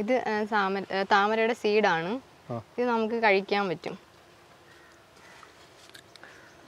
ഇത് ആ, താമരയുടെ സീഡാണ് ആണ്. ഇത് നമുക്ക് കഴിക്കാൻ പറ്റും.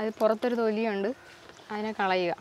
അത് പുറത്തൊരു തൊലിയുണ്ട്. അതിനെ കളയുക.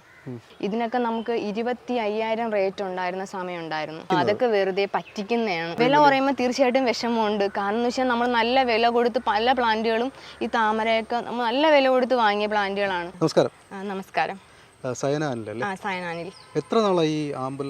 ഇതിനൊക്കെ നമുക്ക് ഇരുപത്തി അയ്യായിരം റേറ്റ് ഉണ്ടായിരുന്ന സമയം ഉണ്ടായിരുന്നു അതൊക്കെ വെറുതെ പറ്റിക്കുന്നതാണ്. വില കുറയുമ്പോൾ തീർച്ചയായിട്ടും വിഷമമുണ്ട്. കാരണം എന്ന് വെച്ചാൽ നമ്മൾ നല്ല വില കൊടുത്ത് പല പ്ലാന്റുകളും ഈ താമരയൊക്കെ നമ്മൾ നല്ല വില കൊടുത്ത് വാങ്ങിയ പ്ലാന്റുകളാണ് നമസ്കാരം. നമസ്കാരം. സയനാനിൽ. എത്ര നാളായി ആമ്പൽ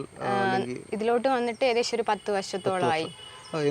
ഇതിലോട്ട് വന്നിട്ട് ഏകദേശം ഒരു പത്ത് വർഷത്തോളമായി.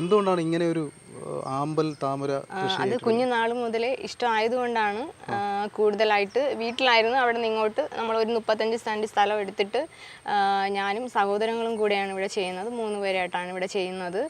എന്തുകൊണ്ടാണ് ഇങ്ങനെ ഒരു ആമ്പൽ താമര അത് കുഞ്ഞുനാൾ മുതലേ ഇഷ്ടമായതുകൊണ്ടാണ് കൂടുതലായിട്ട് വീട്ടിലായിരുന്നു. അവിടെ നിന്ന് ഇങ്ങോട്ട് നമ്മൾ ഒരു മുപ്പത്തഞ്ച് സെന്റ് സ്ഥലം എടുത്തിട്ട് ഞാനും സഹോദരങ്ങളും കൂടെയാണ് ഇവിടെ ചെയ്യുന്നത്. മൂന്ന് പേരായിട്ടാണ് ഇവിടെ ചെയ്യുന്നത്.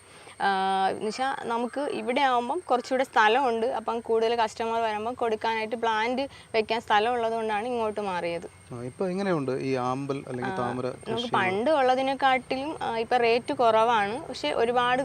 എന്നുവെച്ചാൽ നമുക്ക് ഇവിടെ ആകുമ്പം കുറച്ചുകൂടെ സ്ഥലമുണ്ട്. അപ്പം കൂടുതൽ കസ്റ്റമർ വരുമ്പം കൊടുക്കാനായിട്ട് പ്ലാന്റ് വെക്കാൻ സ്ഥലം ഉള്ളതുകൊണ്ടാണ് ഇങ്ങോട്ട് മാറിയത്. ഇപ്പൊ എങ്ങനെയുണ്ട് ഈ ആമ്പൽ അല്ലെങ്കിൽ താമര നമുക്ക് പണ്ട് ഉള്ളതിനെക്കാട്ടിലും ഇപ്പൊ റേറ്റ് കുറവാണ്. പക്ഷെ ഒരുപാട്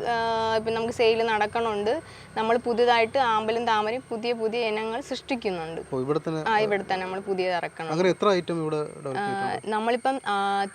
ഇപ്പൊ നമുക്ക് സെയിൽ നടക്കണുണ്ട്. നമ്മൾ പുതിയതായിട്ട് ആമ്പലും താമരയും പുതിയ പുതിയ ഇനങ്ങൾ സൃഷ്ടിക്കുന്നുണ്ട്. അപ്പോൾ ഇവിടെ തന്നെ ആ ഇവിടെ തന്നെ നമ്മൾ പുതിയത് ഇറക്കണം. അങ്ങനെ എത്ര ഐറ്റം ഇവിടെ നമ്മളിപ്പം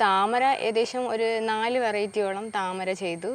താമര ഏകദേശം ഒരു നാല് വെറൈറ്റിയോളം താമര ചെയ്തു.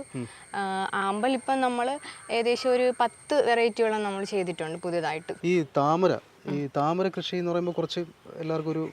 ആമ്പൽ ഇപ്പം നമ്മൾ ഏകദേശം ഒരു പത്ത് വെറൈറ്റിയോളം നമ്മൾ ചെയ്തിട്ടുണ്ട് പുതിയതായിട്ട്. ഈ താമര ഈ താമര കൃഷി എന്ന് പറയുമ്പോൾ കുറച്ച് എല്ലാവർക്കും ഒരു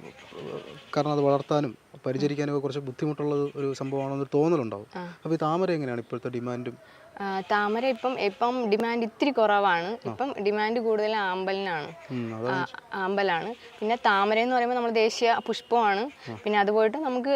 കാരണം അത് വളർത്താനും പരിചരിക്കാനും ഒക്കെ കുറച്ച് ബുദ്ധിമുട്ടുള്ള ഒരു സംഭവമാണെന്ന് തോന്നലുണ്ടാവും. അപ്പോൾ ഈ താമര എങ്ങനെയാണ് ഇപ്പോഴത്തെ ഡിമാൻഡും താമര ഇപ്പം ഇപ്പം ഡിമാൻഡ് ഇത്തിരി കുറവാണ്. ഇപ്പം ഡിമാൻഡ് കൂടുതൽ ആമ്പലിനാണ്. ആമ്പലാണ്. പിന്നെ താമര എന്ന് പറയുമ്പോൾ നമ്മൾ ദേശീയ പുഷ്പമാണ്. പിന്നെ അതുപോയിട്ട് നമുക്ക്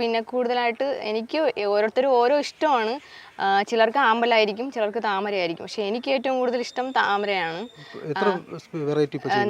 പിന്നെ കൂടുതലായിട്ട് എനിക്ക് ഓരോരുത്തരും ഓരോ ഇഷ്ടമാണ്. ചിലർക്ക് ആമ്പലായിരിക്കും ചിലർക്ക് താമരയായിരിക്കും. പക്ഷെ എനിക്ക് ഏറ്റവും കൂടുതൽ ഇഷ്ടം താമരയാണ്.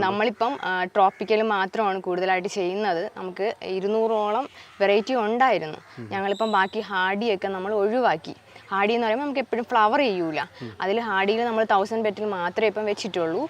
നമ്മളിപ്പം ട്രോപ്പിക്കൽ മാത്രമാണ് കൂടുതലായിട്ട് ചെയ്യുന്നത്. നമുക്ക് ഇരുന്നൂറോളം വെറൈറ്റി ഉണ്ടായിരുന്നു. ഞങ്ങളിപ്പം ബാക്കി ഹാഡിയൊക്കെ നമ്മൾ ഒഴിവാക്കി. ഹാഡി എന്ന് പറയുമ്പോൾ നമുക്ക് എപ്പോഴും ഫ്ലവർ ചെയ്യൂല. അതിൽ ഹാഡിയിൽ നമ്മൾ തൗസൻഡ് ബെറ്റിൽ മാത്രമേ ഇപ്പം വെച്ചിട്ടുള്ളൂ.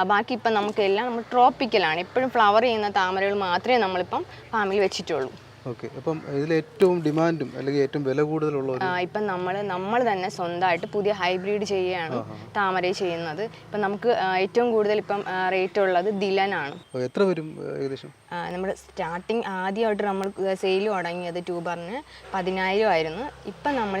ബാക്കി ഇപ്പം നമുക്കെല്ലാം നമ്മൾ ട്രോപ്പിക്കലാണ് എപ്പോഴും ഫ്ലവർ ചെയ്യുന്ന താമരകൾ മാത്രമേ നമ്മളിപ്പം ഫാമിൽ വെച്ചിട്ടുള്ളൂ. ഓക്കെ. അപ്പം ഇതിൽ ഏറ്റവും ഡിമാൻഡും അല്ലെങ്കിൽ ഏറ്റവും വില കൂടുതലുള്ള ഇപ്പം നമ്മൾ നമ്മൾ തന്നെ സ്വന്തമായിട്ട് പുതിയ ഹൈബ്രിഡ് ചെയ്യുകയാണ് താമര ചെയ്യുന്നത്. ഇപ്പം നമുക്ക് ഏറ്റവും കൂടുതൽ ഇപ്പം റേറ്റ് ഉള്ളത് ദിലനാണ് എത്ര വരും ഏകദേശം? നമ്മുടെ സ്റ്റാർട്ടിങ് ആദ്യമായിട്ട് നമ്മൾ സെയിൽ തുടങ്ങിയത് ട്യൂബറിന് പതിനായിരം ആയിരുന്നു. ഇപ്പം നമ്മൾ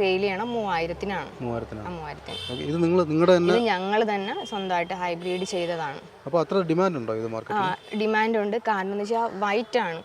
സെയിൽ ചെയ്യണം മൂവായിരത്തിനാണ്. മൂവായിരത്തിന്. ഇത് നിങ്ങൾ നിങ്ങളുടെ തന്നെ ഇത് ഞങ്ങൾ തന്നെ സ്വന്തമായിട്ട് ഹൈബ്രിഡ് ചെയ്തതാണ്. അപ്പോൾ അത്ര ഡിമാൻഡ് ഉണ്ടോ ഇത് മാർക്കറ്റിൽ ഡിമാൻഡ് ഉണ്ട് കാരണം എന്ന് വെച്ചാൽ വൈറ്റ് ആണ്.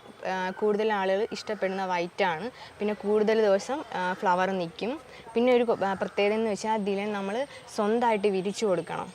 കൂടുതൽ ആളുകൾ ഇഷ്ടപ്പെടുന്ന വൈറ്റ് ആണ് പിന്നെ കൂടുതൽ ദിവസം ഫ്ലവർ നിൽക്കും. പിന്നെ ഒരു പ്രത്യേകത എന്ന് വെച്ചാൽ ദിലൻ നമ്മൾ സ്വന്തമായിട്ട് വിരിച്ചു കൊടുക്കണം.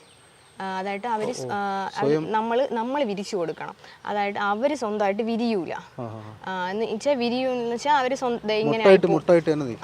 അതായിട്ട് അവർ നമ്മൾ നമ്മൾ വിരിച്ചു കൊടുക്കണം. അതായത് അവർ സ്വന്തമായിട്ട് വിരിയൂല. എന്ന് വെച്ചാൽ വിരിയൂന്ന് വെച്ചാൽ അവർ സ്വന്തം ഇങ്ങനെ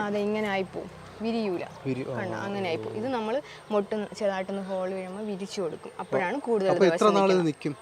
അതെ ഇങ്ങനെ ആയിപ്പോവും. വിരിയൂല. വിരി അങ്ങനെ ആയിപ്പോ ഇത് നമ്മൾ മൊട്ട് ചെറുതായിട്ടൊന്ന് ഹോൾ വീഴുമ്പോൾ വിരിച്ചു കൊടുക്കും. അപ്പോഴാണ് കൂടുതൽ ദിവസം നിൽക്കും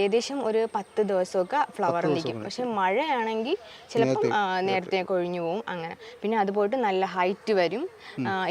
ഏകദേശം ഒരു പത്ത് ദിവസമൊക്കെ ഫ്ലവർ നിൽക്കും. പക്ഷെ മഴയാണെങ്കിൽ ചിലപ്പം നേരത്തെ കൊഴിഞ്ഞു പോകും അങ്ങനെ. പിന്നെ അതുപോയിട്ട് നല്ല ഹൈറ്റ് വരും.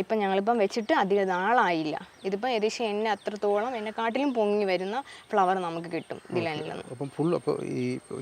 ഇപ്പം ഞങ്ങളിപ്പം വെച്ചിട്ട് അധികം നാളായില്ല. ഇതിപ്പം ഏകദേശം എന്നെ അത്രത്തോളം എന്നെ കാട്ടിലും പൊങ്ങി വരുന്ന ഫ്ലവർ നമുക്ക് കിട്ടും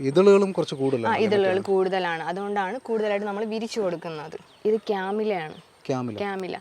ഇതിലുകളും കുറച്ച് ആ കൂടുതലാണ്. ഇതളുകൾ കൂടുതലാണ്. അതുകൊണ്ടാണ് കൂടുതലായിട്ട് നമ്മൾ വിരിച്ചു കൊടുക്കുന്നത്. ഇത് ക്യാമിലയാണ്. ക്യാമില.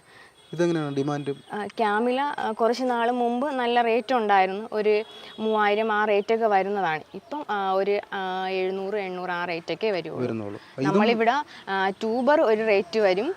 ഇതെങ്ങനെയാണ് ഡിമാൻഡ്? ക്യാമില കുറച്ച് നാൾ മുമ്പ് നല്ല റേറ്റ് ഉണ്ടായിരുന്നു. ഒരു മൂവായിരം ആ റേറ്റൊക്കെ വരുന്നതാണ്. ഇപ്പം ഒരു എഴുന്നൂറ് എണ്ണൂറ് ആ റേറ്റൊക്കെ വരുള്ളൂ. നമ്മളിവിടെ ട്യൂബർ ഒരു റേറ്റ് വരും.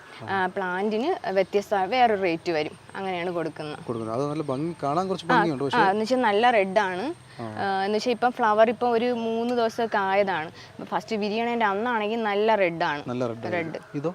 പ്ലാന്റിന് വ്യത്യസ്ത വേറൊരു റേറ്റ് വരും. അങ്ങനെയാണ് കൊടുക്കുന്നത്. അത് നല്ല ഭംഗി കാണാൻ കുറച്ച് ഭംഗിയുണ്ട് പക്ഷേ. എന്ന് വെച്ചാൽ നല്ല റെഡാണ് എന്ന് വെച്ചാൽ ഇപ്പം ഫ്ലവർ ഇപ്പം ഒരു മൂന്ന് ദിവസമൊക്കെ ആയതാണ്. ഫസ്റ്റ് വിരിയണേന്റെ അന്നാണെങ്കിൽ നല്ല റെഡാണ് നല്ല റെഡ് റെഡ് ഇതോ?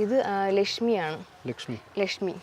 ഇത് ലക്ഷ്മിയാണ്. ലക്ഷ്മി. ലക്ഷ്മി.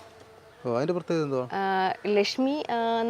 ഓ അതിന്റെ പ്രത്യേകത എന്തുവാ? ലക്ഷ്മി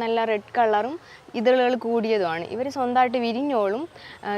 നല്ല റെഡ് കളറും ഇതളുകൾ കൂടിയതുമാണ്. ഇവർ സ്വന്തമായിട്ട് വിരിഞ്ഞോളും.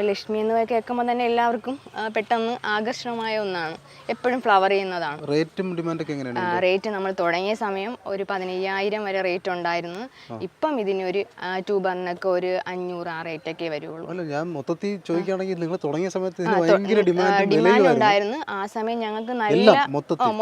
ലക്ഷ്മി എന്ന് കേൾക്കുമ്പോൾ തന്നെ എല്ലാവർക്കും പെട്ടെന്ന് ആകർഷണമായ ഒന്നാണ്. എപ്പോഴും ഫ്ലവർ ചെയ്യുന്നതാണ്. റേറ്റും ഡിമാൻഡൊക്കെ എങ്ങനെയാണ് റേറ്റ് നമ്മൾ തുടങ്ങിയ സമയം ഒരു പതിനയ്യായിരം വരെ റേറ്റ് ഉണ്ടായിരുന്നു. ഇപ്പം ഇതിനൊരു ട്യൂബറിനൊക്കെ ഒരു അഞ്ഞൂറ് ആ റേറ്റൊക്കെ വരുള്ളൂ. അല്ല ഞാൻ മൊത്തത്തിൽ ചോദിക്കുകയാണെങ്കിൽ നിങ്ങൾ തുടങ്ങിയ സമയത്ത് ഭയങ്കര ഡിമാൻഡ് ഉണ്ടായിരുന്നു. ആ സമയം ഞങ്ങൾക്ക് നല്ല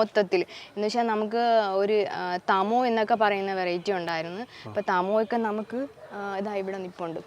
മൊത്തത്തിൽ. എന്ന് വെച്ചാൽ നമുക്ക് ഒരു തമോ എന്നൊക്കെ പറയുന്ന വെറൈറ്റി ഉണ്ടായിരുന്നു. അപ്പൊ തമോയൊക്കെ ഒക്കെ നമുക്ക് ഇതായി ഇതാ ഇവിടെ നിപ്പുണ്ട്.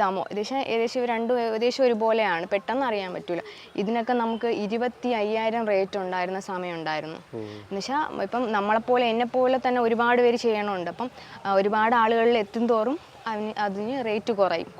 തമോ ഏകദേശം ഏകദേശം ഇവ രണ്ടും ഏകദേശം ഒരുപോലെയാണ്. പെട്ടെന്ന് അറിയാൻ പറ്റൂല. ഇതിനൊക്കെ നമുക്ക് ഇരുപത്തി അയ്യായിരം റേറ്റ് ഉണ്ടായിരുന്ന സമയം ഉണ്ടായിരുന്നു. എന്നുവെച്ചാൽ ഇപ്പം നമ്മളെപ്പോലെ എന്നെ പോലെ തന്നെ ഒരുപാട് പേര് ചെയ്യണമുണ്ട് അപ്പം ഒരുപാട് ആളുകളിൽ എത്തും തോറും അതിന് അതിന് റേറ്റ് കുറയും.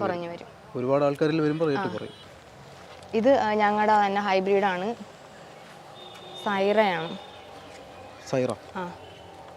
കുറഞ്ഞു വരും. ഒരുപാട് ആൾക്കാരിൽ വരുമ്പോൾ റേറ്റ് കുറയും. ഇത് ഞങ്ങളുടെ തന്നെ ഹൈബ്രിഡാണ് സൈറയാണ്. സൈറ. ആ.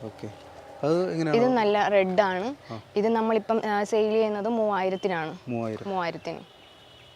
ഓക്കെ. ഇത് നല്ല റെഡ് ആണ്. ഇത് നമ്മളിപ്പം സെയിൽ ചെയ്യുന്നത് മൂവായിരത്തിനാണ്. മൂവായിരം. മൂവായിരത്തിന്.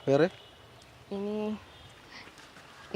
വേറെ? ഇനി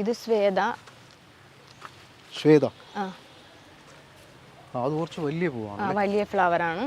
ഇത് ശ്വേത. ശ്വേത? അത് കുറച്ച് വലിയ പൂവാണ് വലിയ ഫ്ലവർ ആണ്.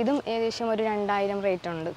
ഇതും ഏകദേശം ഒരു രണ്ടായിരം റേറ്റ് ഉണ്ട്.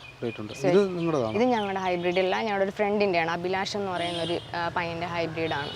ഇത് ഞങ്ങളുടെ ഹൈബ്രിഡ് അല്ല ഞങ്ങളുടെ ഒരു ഫ്രണ്ടിന്റെ ആണ് അഭിലാഷ് എന്ന് പറയുന്ന ഒരു പയ്യന്റെ ഹൈബ്രിഡ് ഇത്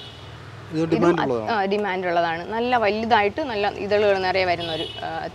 ഡിമാൻഡ് ഉള്ളതാണ്? നല്ല വലുതായിട്ട് നല്ല ഇതളുകൾ നിറയെ വരുന്ന ഒരു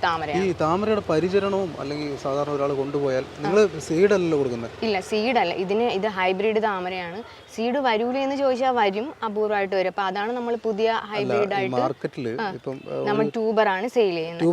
താമര താമരയാണ്. ഈ താമരയുടെ പരിചരണവും അല്ലെങ്കിൽ സാധാരണ ഒരാൾ കൊണ്ടുപോയാൽ നിങ്ങൾ സീഡ് അല്ല കൊടുക്കുന്നത്. ഇല്ല സീഡ് അല്ല. ഇതിന് ഇത് ഹൈബ്രിഡ് താമരയാണ്. സീഡ് വരൂലേ എന്ന് ചോദിച്ചാൽ വരും അപൂർവമായിട്ട് വരും. അപ്പൊ അതാണ് നമ്മൾ പുതിയ ഹൈബ്രിഡ് ആയിട്ട് മാർക്കറ്റിൽ ഇപ്പം ആണ് നമ്മൾ ട്യൂബറാണ് സെയിൽ ചെയ്യുന്നത്.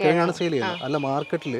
കിഴങ്ങാണ് സെയിൽ ചെയ്യുന്നത്. അല്ല മാർക്കറ്റിൽ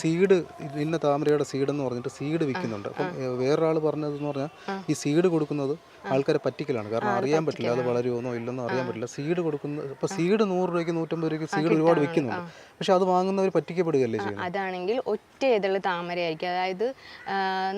സീഡ് ഇന്ന താമരയുടെ സീഡ് എന്ന് പറഞ്ഞിട്ട് സീഡ് വിൽക്കുന്നുണ്ട്. അപ്പം വേറൊരാൾ പറഞ്ഞതെന്ന് പറഞ്ഞാൽ ഈ സീഡ് കൊടുക്കുന്നത് ആൾക്കാരെ പറ്റിക്കലാണ്. കാരണം അറിയാൻ പറ്റില്ല. അത് വളരുമോ ഇല്ലെന്നോ അറിയാൻ പറ്റില്ല. സീഡ് കൊടുക്കുന്ന ഇപ്പൊ സീഡ് നൂറ് രൂപയ്ക്ക് നൂറ്റമ്പത് രൂപയ്ക്ക് സീഡ് ഒരുപാട് വിൽക്കുന്നുണ്ട്. പക്ഷെ അത് വാങ്ങുന്നവർ പറ്റിക്കപ്പെടുകയല്ലേ ചെയ്യുന്നത്? അതാണെങ്കിൽ ഒറ്റ ഇതൾ താമരയായിരിക്കും. അതായത്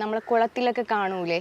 നമ്മൾ കുളത്തിലൊക്കെ കാണൂലേ?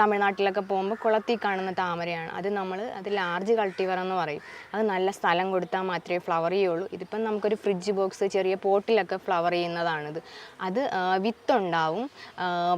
തമിഴ്നാട്ടിലൊക്കെ പോകുമ്പോൾ കുളത്തിൽ കാണുന്ന താമരയാണ്. അത് നമ്മൾ അത് ലാർജ് കൾട്ടിവർ എന്ന് പറയും. അത് നല്ല സ്ഥലം കൊടുത്താൽ മാത്രമേ ഫ്ലവർ ചെയ്യുള്ളൂ. ഇതിപ്പം നമുക്കൊരു ഫ്രിഡ്ജ് ബോക്സ് ചെറിയ പോട്ടിലൊക്കെ ഫ്ലവർ ചെയ്യുന്നതാണിത്. അത് വിത്ത് വിത്തുണ്ടാവും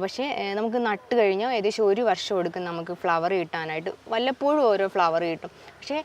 പക്ഷേ നമുക്ക് നട്ട് കഴിഞ്ഞാൽ ഏകദേശം ഒരു വർഷം എടുക്കും നമുക്ക് ഫ്ലവർ കിട്ടാനായിട്ട്. വല്ലപ്പോഴും ഓരോ ഫ്ലവർ കിട്ടും. പക്ഷേ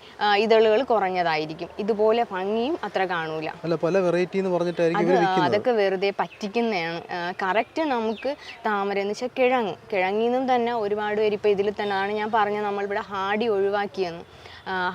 ഇതളുകൾ കുറഞ്ഞതായിരിക്കും. ഇതുപോലെ ഭംഗിയും അത്ര കാണൂല. അല്ല പല വെറൈറ്റി എന്ന് പറഞ്ഞിട്ടായിരിക്കും അതൊക്കെ വെറുതെ പറ്റിക്കുന്നതാണ്. കറക്റ്റ് നമുക്ക് താമര എന്ന് വെച്ചാൽ കിഴങ്ങ്. കിഴങ്ങിൽ നിന്നും തന്നെ ഒരുപാട് പേര് ഇപ്പോൾ ഇതിൽ തന്നെ ആണ് ഞാൻ പറഞ്ഞത്. നമ്മളിവിടെ ഹാഡി ഒഴിവാക്കിയെന്ന്.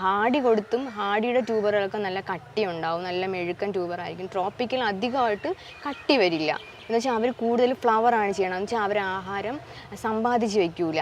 ഹാഡി കൊടുത്തും ഹാഡിയുടെ ട്യൂബറുകളൊക്കെ നല്ല കട്ടി ഉണ്ടാവും നല്ല മെഴുക്കൻ ട്യൂബറായിരിക്കും. ട്രോപ്പിക്കൽ അധികമായിട്ട് കട്ടി വരില്ല. എന്ന് വെച്ചാൽ അവർ കൂടുതൽ flower ആണ് ചെയ്യണം എന്ന് വെച്ചാൽ അവർ ആഹാരം സമ്പാദിച്ച് വെക്കൂല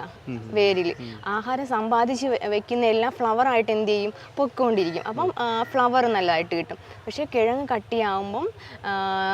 വേരിൽ ആഹാരം സമ്പാദിച്ച് വെക്കുന്ന എല്ലാം ആയിട്ട് എന്ത് ചെയ്യും? പൊക്കോണ്ടിരിക്കും അപ്പം ഫ്ലവർ നല്ലതായിട്ട് കിട്ടും. പക്ഷേ കിഴങ്ങ് കട്ടിയാവുമ്പം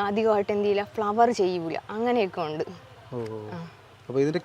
അധികമായിട്ട് എന്ത് ചെയ്യില്ല? ഫ്ലവർ ചെയ്യൂല. അങ്ങനെയൊക്കെ ഉണ്ട്. ഓ അപ്പൊ ഇതിന്റെ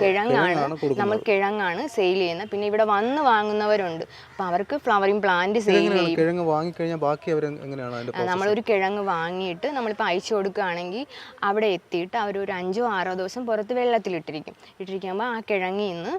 കിഴങ്ങാണ്. നമ്മൾ കിഴങ്ങാണ് സെയിൽ ചെയ്യുന്നത്. പിന്നെ ഇവിടെ വന്ന് വാങ്ങുന്നവരുണ്ട്. അപ്പം അവർക്ക് ഫ്ലവറിംഗ് പ്ലാന്റ് സെയിൽ ചെയ്യും. കിഴങ്ങ് വാങ്ങിക്കഴിഞ്ഞാൽ ബാക്കി അവർ എങ്ങനെയാണ് നമ്മളൊരു കിഴങ്ങ് വാങ്ങിയിട്ട് നമ്മളിപ്പോൾ അയച്ചു കൊടുക്കുകയാണെങ്കിൽ അവിടെ എത്തിയിട്ട് അവർ ഒരു അഞ്ചോ ആറോ ദിവസം പുറത്ത് വെള്ളത്തിലിട്ടിരിക്കും. ഇട്ടിരിക്കുമ്പോൾ ആ കിഴങ്ങിൽ നിന്ന്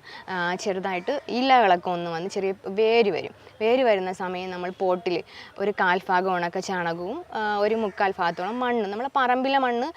ചെറുതായിട്ട് ഇലകളൊക്കെ ഒന്ന് വന്ന് ചെറിയ വേര് വരും. വേര് വരുന്ന സമയം നമ്മൾ പോട്ടിൽ ഒരു കാൽഭാഗം ഉണക്ക ചാണകവും ഒരു മുക്കാൽ ഭാഗത്തോളം മണ്ണ് നമ്മളെ പറമ്പിലെ മണ്ണ്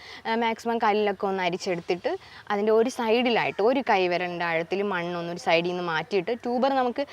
മാക്സിമം കല്ലൊക്കെ ഒന്ന് അരിച്ചെടുത്തിട്ട് അതിന്റെ ഒരു സൈഡിലായിട്ട് ഒരു കൈവരന്റെ ആഴത്തിൽ മണ്ണൊന്ന് ഒരു സൈഡിൽ നിന്ന് മാറ്റിയിട്ട് ട്യൂബർ നമുക്ക്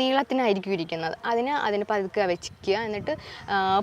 നീളത്തിനായിരിക്കും ഇരിക്കുന്നത്. അതിന് അതിന് പതുക്കെ വെച്ചിക്കുക. എന്നിട്ട്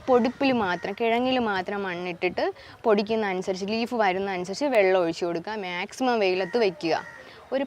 പൊടിപ്പിൽ മാത്രം കിഴങ്ങിൽ മാത്രം മണ്ണിട്ടിട്ട് പൊടിക്കുന്ന അനുസരിച്ച് ലീഫ് വരുന്ന അനുസരിച്ച് വെള്ളം ഒഴിച്ചു കൊടുക്കുക. മാക്സിമം വെയിലത്ത് വെക്കുക. ഒരു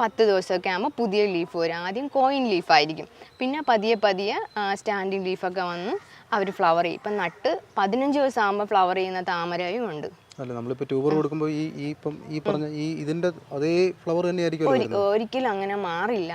പത്ത് ദിവസമൊക്കെ ആകുമ്പോൾ പുതിയ ലീഫ് വരും. ആദ്യം കോയിൻ ലീഫായിരിക്കും പിന്നെ പതിയെ പതിയെ സ്റ്റാൻഡിങ് ലീഫൊക്കെ വന്ന് അവർ ഫ്ലവർ ചെയ്യും. ഇപ്പം നട്ട് പതിനഞ്ച് ദിവസം ആകുമ്പോൾ ഫ്ലവർ ചെയ്യുന്ന താമരയും ഉണ്ട്. അല്ല നമ്മളിപ്പോൾ ട്യൂബർ കൊടുക്കുമ്പോൾ ഈ ഈ ഇപ്പം ഈ പറഞ്ഞ ഈ ഇതിന്റെ അതേ ഫ്ലവർ തന്നെയായിരിക്കും ഒരി- ഒരിക്കലും അങ്ങനെ മാറില്ല.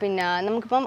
പിന്നെ നമുക്കിപ്പം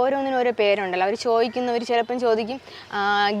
ഓരോന്നിനും ഓരോ പേരുണ്ടല്ലോ. അവർ ചോദിക്കുന്നവർ ചിലപ്പം ചോദിക്കും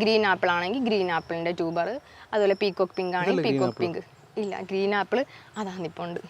ഗ്രീൻ ആപ്പിൾ ആണെങ്കിൽ ഗ്രീൻ ആപ്പിളിന്റെ ട്യൂബർ അതുപോലെ പീക്കോക്ക് പിങ്ക് ആണെങ്കിൽ പീക്കോക്ക് പിങ്ക് ഇല്ല ഗ്രീൻ ആപ്പിൾ അതാണ് ഇപ്പോൾ ഉണ്ട്.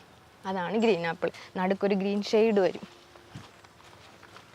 അതാണ് ഗ്രീൻ ആപ്പിൾ. നടുക്കൊരു ഗ്രീൻ ഷെയ്ഡ് വരും.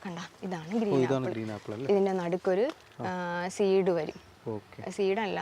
കണ്ട? ഇതാണ് ഗ്രീൻ ആപ്പിൾ. ഇതിന്റെ നടുക്കൊരു സീഡ് വരും. സീഡല്ല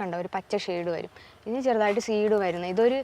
കണ്ട ഒരു പച്ച ഷെയ്ഡ് വരും. ഇനി ചെറുതായിട്ട് സീഡ് വരുന്നത് ഇതൊരു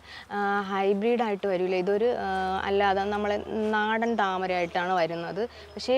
ഹൈബ്രിഡ് ആയിട്ട് വരില്ല ഇതൊരു അല്ലാതെ നമ്മളെ നാടൻ താമരയായിട്ടാണ് വരുന്നത്. പക്ഷേ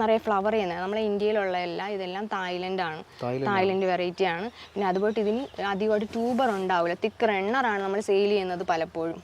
നിറയെ ഫ്ലവർ ചെയ്യുന്നത്. നമ്മളെ ഇന്ത്യയിലുള്ള എല്ലാം ഇതെല്ലാം തായ്ലൻഡാണ് തായ്ലൻഡ് തായ്ലൻഡ് വെറൈറ്റി ആണ്. പിന്നെ അതുപോലെ ഇതിന് അധികമായിട്ട് ട്യൂബർ ഉണ്ടാവില്ല തിക്ക് റണ്ണറാണ് നമ്മൾ സെയിൽ ചെയ്യുന്നത് പലപ്പോഴും.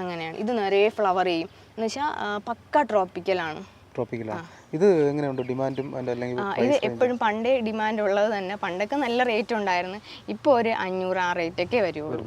അങ്ങനെയാണ്. ഇത് നിറയെ ഫ്ലവർ ചെയ്യും. എന്ന് വെച്ചാൽ പക്ക ട്രോപ്പിക്കലാണ് ട്രോപ്പിക്കലാണ് ഇത് എങ്ങനെയുണ്ട് ഡിമാൻഡും അല്ലെങ്കിൽ ആ, ഇത് എപ്പോഴും പണ്ടേ ഡിമാൻഡ് ഉള്ളത് തന്നെ. പണ്ടൊക്കെ നല്ല റേറ്റ് ഉണ്ടായിരുന്നു. ഇപ്പോൾ ഒരു അഞ്ഞൂറ് ആ റേറ്റൊക്കെ വരുള്ളൂ.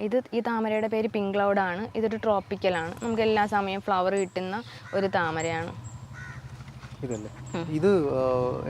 ഇത് ഈ താമരയുടെ പേര് പിങ്ക് ക്ലൗഡ് ആണ്. ഇതൊരു ട്രോപ്പിക്കലാണ് നമുക്ക് എല്ലാ സമയം ഫ്ലവർ കിട്ടുന്ന ഒരു താമരയാണ്. ഇതല്ലേ? ഇത്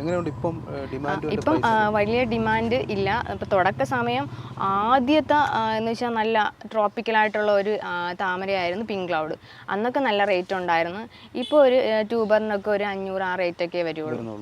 എങ്ങനെയുണ്ട് ഇപ്പം ഡിമാൻഡും ഇപ്പം വലിയ ഡിമാൻഡ് ഇല്ല. ഇപ്പം തുടക്ക സമയം ആദ്യത്തെ എന്ന് വെച്ചാൽ നല്ല ട്രോപ്പിക്കലായിട്ടുള്ള ഒരു താമരയായിരുന്നു പിങ്ക് ക്ലൗഡ് അന്നൊക്കെ നല്ല റേറ്റ് ഉണ്ടായിരുന്നു. ഇപ്പോൾ ഒരു ട്യൂബറിനൊക്കെ ഒരു അഞ്ഞൂറ് ആ റേറ്റൊക്കെ വരുള്ളൂ.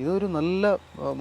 ഇതൊരു നല്ല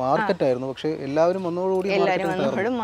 മാർക്കറ്റ് ആയിരുന്നു പക്ഷെ എല്ലാവരും വന്നതോടുകൂടി എല്ലാവരും മാർക്കറ്റ് വന്നപ്പോഴും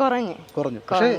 കുറഞ്ഞു. കുറഞ്ഞു. പക്ഷേ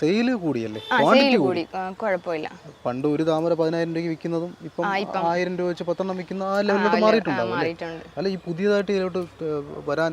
സെയിൽ കൂടിയല്ലേ? ക്വാണ്ടിറ്റി കൂടി. കുഴപ്പമില്ല. പണ്ട് ഒരു താമര പതിനായിരം രൂപയ്ക്ക് വിൽക്കുന്നതും ഇപ്പം ആയിരം രൂപ വെച്ച് പത്തെണ്ണം വിൽക്കുന്ന ആ ലെവലിലോട്ട് മാറിയിട്ടുണ്ടാവും അല്ല? ഈ പുതിയതായിട്ട് ഇതിലോട്ട് വരാൻ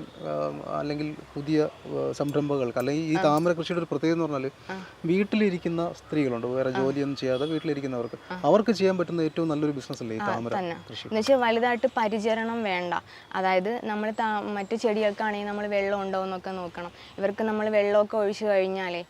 അല്ലെങ്കിൽ പുതിയ സംരംഭങ്ങൾക്ക് അല്ലെങ്കിൽ ഈ താമര കൃഷിയുടെ ഒരു പ്രത്യേകത എന്ന് പറഞ്ഞാൽ വീട്ടിലിരിക്കുന്ന സ്ത്രീകളുണ്ട്. വേറെ ജോലിയൊന്നും ചെയ്യാതെ വീട്ടിലിരിക്കുന്നവർക്ക് അവർക്ക് ചെയ്യാൻ പറ്റുന്ന ഏറ്റവും നല്ലൊരു ബിസിനസ് അല്ലേ ഈ താമര കൃഷി? വലുതായിട്ട് പരിചരണം വേണ്ട. അതായത് നമ്മൾ മറ്റു ചെടികൾക്കാണെങ്കിൽ നമ്മൾ വെള്ളം ഉണ്ടോ എന്നൊക്കെ നോക്കണം. ഇവർക്ക് നമ്മൾ വെള്ളമൊക്കെ ഒഴിച്ചു കഴിഞ്ഞാലേ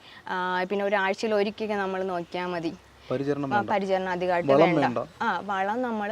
പിന്നെ ഒരാഴ്ചയിൽ ഒരിക്കൽ നമ്മൾ നോക്കിയാൽ മതി. പരിചരണം അധികമായിട്ട് വേണ്ട. ആ വളം നമ്മൾ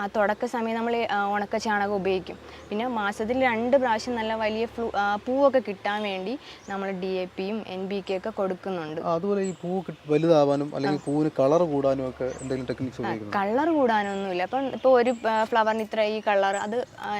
ആ തുടക്ക സമയം നമ്മൾ ഉണക്ക ചാണകം ഉപയോഗിക്കും. പിന്നെ മാസത്തിൽ രണ്ട് പ്രാവശ്യം നല്ല വലിയ ഫ്ലൂ പൂവൊക്കെ കിട്ടാൻ വേണ്ടി നമ്മൾ ഡി എ പിയും എൻ ബി കെ ഒക്കെ കൊടുക്കുന്നുണ്ട്. അതുപോലെ ഈ പൂ വലുതാവാനും അല്ലെങ്കിൽ പൂവിന് കളർ കൂടാനും ഒക്കെ എന്തെങ്കിലും ടെക്നിക്സ് കളർ കൂടാനൊന്നുമില്ല. അപ്പം ഇപ്പോൾ ഒരു ഫ്ലവറിന് ഇത്ര ഈ കളർ അത്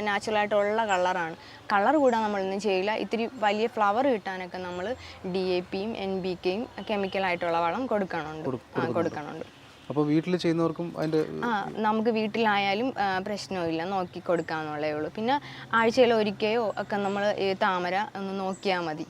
നാച്ചുറൽ ആയിട്ടുള്ള കളറാണ് കളർ കൂടാൻ നമ്മളൊന്നും ചെയ്യില്ല. ഇത്തിരി വലിയ ഫ്ലവർ കിട്ടാനൊക്കെ നമ്മൾ ഡി എ പിയും എൻ ബി കെയും കെമിക്കലായിട്ടുള്ള വളം കൊടുക്കണുണ്ട്. കൊടുക്കാനുണ്ട് കൊടുക്കണുണ്ട്. അപ്പോൾ വീട്ടിൽ ചെയ്യുന്നവർക്കും അതിന്റെ ആ നമുക്ക് വീട്ടിലായാലും പ്രശ്നമില്ല. നോക്കി കൊടുക്കാന്നുള്ളേ ഉള്ളൂ. പിന്നെ ആഴ്ചയിൽ ഒരിക്കയോ ഒക്കെ നമ്മൾ ഈ താമര ഒന്ന് നോക്കിയാൽ മതി.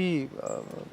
ഈ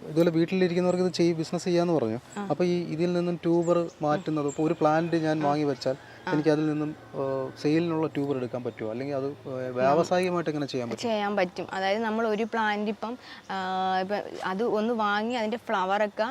ഇതുപോലെ വീട്ടിലിരിക്കുന്നവർക്ക് ഇത് ചെയ്യും ബിസിനസ് ചെയ്യാന്ന് പറഞ്ഞു. അപ്പോൾ ഈ ഇതിൽ നിന്നും ട്യൂബർ മാറ്റുന്നത് ഇപ്പോൾ ഒരു പ്ലാന്റ് ഞാൻ വാങ്ങി വെച്ചാൽ എനിക്ക് അതിൽ നിന്നും സെയിലിനുള്ള ട്യൂബർ എടുക്കാൻ പറ്റുമോ? അല്ലെങ്കിൽ അത് വ്യാവസായികമായിട്ട് എങ്ങനെ ചെയ്യാൻ പറ്റും? ചെയ്യാൻ പറ്റും. അതായത് നമ്മൾ ഒരു പ്ലാന്റ് ഇപ്പം ഇപ്പം അത് ഒന്ന് വാങ്ങി അതിന്റെ ഫ്ലവറൊക്കെ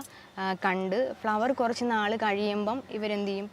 കണ്ട് ഫ്ലവർ കുറച്ച് നാൾ കഴിയുമ്പം ഇവരെന്ത് ചെയ്യും?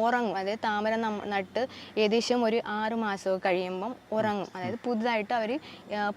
ഉറങ്ങും അതായത് താമര നട്ട് ഏകദേശം ഒരു ആറ് മാസമൊക്കെ കഴിയുമ്പം ഉറങ്ങും അതായത് പുതുതായിട്ട് അവർ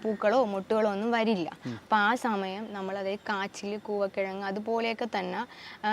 പൂക്കളോ മുട്ടുകളോ ഒന്നും വരില്ല. അപ്പം ആ സമയം നമ്മൾ അതായത് കാച്ചിൽ കൂവക്കിഴങ്ങ് അതുപോലെയൊക്കെ തന്നെ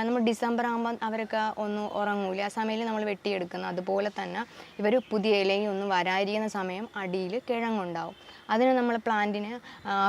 നമ്മൾ ഡിസംബർ ആകുമ്പോൾ അവരൊക്കെ ഒന്നും ഉറങ്ങൂല ആ സമയത്ത് നമ്മൾ വെട്ടിയെടുക്കുന്നത്. അതുപോലെ തന്നെ ഇവർ പുതിയ ഇലയും ഒന്നും വരാതിരിക്കുന്ന സമയം അടിയിൽ കിഴങ്ങുണ്ടാവും. അതിന് നമ്മൾ പ്ലാന്റിന്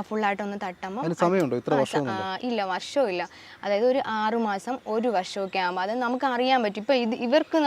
ഫുള്ളായിട്ടൊന്ന് തട്ടുമ്പോൾ സമയമുണ്ടോ? ഇത്ര വർഷം ഇല്ല. വർഷവും ഇല്ല അതായത് ഒരു ആറു മാസം ഒരു വർഷമൊക്കെ ആകുമ്പോൾ അത് നമുക്ക് അറിയാൻ പറ്റും. ഇപ്പൊ ഇത് ഇവർക്ക്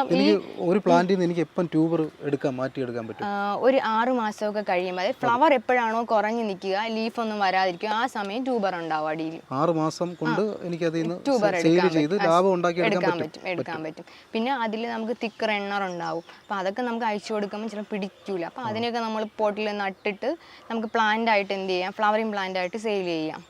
ഒരു പ്ലാന്റിൽ നിന്ന് എനിക്ക് എപ്പം ട്യൂബർ എടുക്കാൻ മാറ്റിയെടുക്കാൻ പറ്റും? ഒരു ആറു മാസമൊക്കെ കഴിയുമ്പോൾ അതായത് ഫ്ലവർ എപ്പോഴാണോ കുറഞ്ഞു നിൽക്കുക ലീഫ് ഒന്നും വരാതിരിക്കുക ആ സമയം ട്യൂബർ ഉണ്ടാവും അടിയിൽ. ആറ് മാസം കൊണ്ട് എനിക്ക് അതിൽ നിന്ന് ട്യൂബർ ചെയ്ത് ലാഭം ഉണ്ടാക്കി എടുക്കാൻ പറ്റും. പറ്റും എടുക്കാൻ പറ്റും. പിന്നെ അതിൽ നമുക്ക് തിക്ക് റണ്ണർ ഉണ്ടാവും. അപ്പോൾ അതൊക്കെ നമുക്ക് അയച്ചു കൊടുക്കുമ്പോൾ ചിലപ്പോൾ പിടിക്കൂല. അപ്പോൾ അതിനൊക്കെ നമ്മൾ പോട്ടിൽ നട്ടിട്ട് നമുക്ക് പ്ലാന്റ് ആയിട്ട് എന്ത് ചെയ്യാം? ഫ്ലവറിങ് പ്ലാന്റ് ആയിട്ട് സെയിൽ ചെയ്യാം.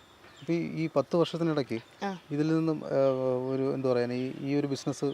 ഈ പത്ത് വർഷത്തിനിടയ്ക്ക് ഇതിൽ നിന്നും ഒരു എന്താ പറയുക ഈ ഒരു ബിസിനസ്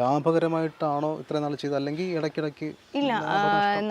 ലാഭകരമായിട്ടാണോ ഇത്ര നാൾ ചെയ്തത്? അല്ലെങ്കിൽ ഇടയ്ക്കിടയ്ക്ക് ഇല്ല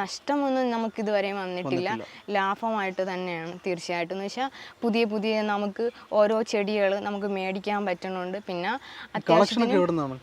നഷ്ടമൊന്നും നമുക്ക് ഇതുവരെ വന്നിട്ടില്ല. ലാഭമായിട്ട് തന്നെയാണ് തീർച്ചയായിട്ടും. എന്ന് വെച്ചാൽ പുതിയ പുതിയ നമുക്ക് ഓരോ ചെടികൾ നമുക്ക് മേടിക്കാൻ പറ്റുന്നുണ്ട്. പിന്നെ അത്യാവശ്യം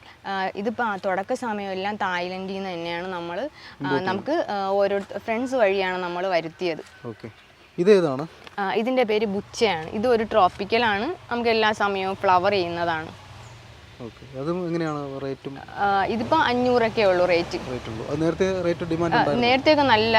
ഇതിപ്പോൾ തുടക്ക സമയമെല്ലാം തായ്ലൻഡിൽ നിന്ന് തന്നെയാണ് നമ്മൾ നമുക്ക് ഓരോ ഫ്രണ്ട്സ് വഴിയാണ് നമ്മൾ വരുത്തിയത്. ഓക്കെ. ഇതേതാണ് ഇതിന്റെ ഇതിന്റെ പേര് ബുച്ചയാണ്. ഇത് ഒരു ട്രോപ്പിക്കലാണ്. നമുക്ക് എല്ലാ സമയവും ഫ്ലവർ ചെയ്യുന്നതാണ്. ഓക്കെ. അതും എങ്ങനെയാണ് റേറ്റും? ആ, ഇതിപ്പോൾ അഞ്ഞൂറൊക്കെ ഉള്ളൂ റേറ്റ്. റേറ്റ് ഉള്ളൂ നേരത്തെ റേറ്റ് ഡിമാൻഡ് നേരത്തെയൊക്കെ നല്ല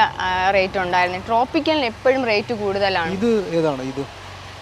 റേറ്റ് ഉണ്ടായിരുന്നു. ട്രോപ്പിക്കലിന് എപ്പോഴും റേറ്റ് കൂടുതലാണ്. ഇത് ഏതാണ് ഇത്?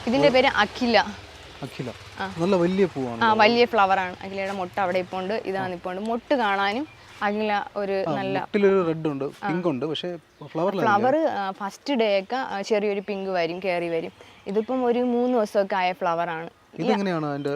ഇതിന്റെ പേര് അഖില. അഖില. നല്ല വലിയ പൂവാണ് ആ വലിയ ഫ്ലവറാണ് അഖിലയുടെ മുട്ട അവിടെ ഇപ്പോൾ ഉണ്ട് ഇതാണ് ഇപ്പോൾ ഉണ്ട്. മുട്ട് കാണാനും അഖില ഒരു നല്ല റെഡ് ഉണ്ട് പിങ്ക് ഉണ്ട് പക്ഷേ ഫ്ലവറിലാണ് ഫ്ലവർ ഫസ്റ്റ് ഡേ ഒക്കെ ചെറിയൊരു പിങ്ക് വരും കയറി വരും. ഇതിപ്പം ഒരു മൂന്ന് ദിവസമൊക്കെ ആയ ഫ്ലവറാണ് ഇതെങ്ങനെയാണ് അതിന്റെ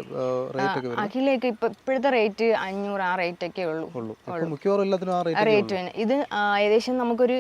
റേറ്റ് ഒക്കെ അഖിലയൊക്കെ ഇപ്പം ഇപ്പോഴത്തെ റേറ്റ് അഞ്ഞൂറ് ആ റേറ്റ് ഒക്കെ ഉള്ളൂ. മിക്കവാറും എല്ലാത്തിനും ആ റേറ്റ് തന്നെ. ഇത് ഏകദേശം നമുക്കൊരു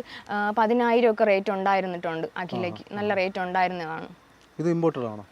പതിനായിരം ഒക്കെ റേറ്റ് ഉണ്ടായിരുന്നിട്ടുണ്ട് അഖിലേക്ക് നല്ല റേറ്റ് ഉണ്ടായിരുന്നതാണ്. ഇത് ഇമ്പോർട്ടഡ് ആണോ?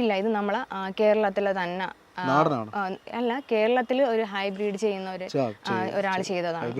ഇല്ല ഇത് നമ്മളെ കേരളത്തിലെ തന്നെ അല്ല കേരളത്തിൽ ഒരു ഹൈബ്രിഡ് ചെയ്യുന്ന ഒരു ഒരാൾ ചെയ്തതാണ്.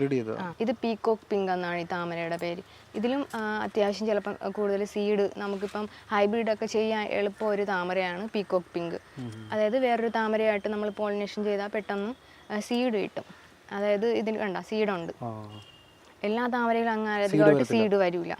ഇത് പീകോക്ക് പിങ്ക് എന്നാണ് ഈ താമരയുടെ പേര്. ഇതിലും അത്യാവശ്യം ചിലപ്പം കൂടുതൽ സീഡ് നമുക്കിപ്പം ഹൈബ്രിഡ് ഒക്കെ ചെയ്യാൻ എളുപ്പം ഒരു താമരയാണ് പീകോക്ക് പിങ്ക് അതായത് വേറൊരു താമരയായിട്ട് നമ്മൾ പോളിനേഷൻ ചെയ്താൽ പെട്ടെന്ന് സീഡ് കിട്ടും. അതായത് ഇതിൽ കണ്ട സീഡുണ്ട് എല്ലാ താമരയിലും അങ്ങനെ അധികമായിട്ട് സീഡ് വരില്ല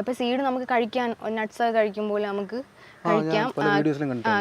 ഇപ്പം സീഡ് നമുക്ക് കഴിക്കാൻ നട്ട്സ് ഒക്കെ കഴിക്കുമ്പോൾ നമുക്ക് കഴിക്കാം.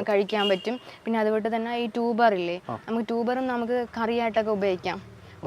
കഴിക്കാൻ പറ്റും. പിന്നെ അതുപോലെ തന്നെ ഈ ട്യൂബർ ഇല്ലേ നമുക്ക് ട്യൂബറും നമുക്ക് കറിയായിട്ടൊക്കെ ഉപയോഗിക്കാം.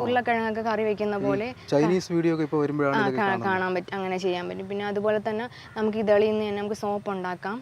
ഉരുളക്കിഴങ്ങൊക്കെ കറി വെക്കുന്ന പോലെ ചൈനീസ് വീഡിയോ ഒക്കെ ഇപ്പോൾ വരുമ്പോഴാണ് കാണാൻ പറ്റും. അങ്ങനെ ചെയ്യാൻ പറ്റും. പിന്നെ അതുപോലെ തന്നെ നമുക്ക് ഇതളിൽ നിന്ന് തന്നെ നമുക്ക് സോപ്പ് ഉണ്ടാക്കാം.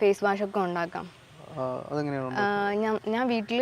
ഫേസ് വാഷ് ഒക്കെ ഉണ്ടാക്കാം. ഞാൻ ഞാൻ വീട്ടിൽ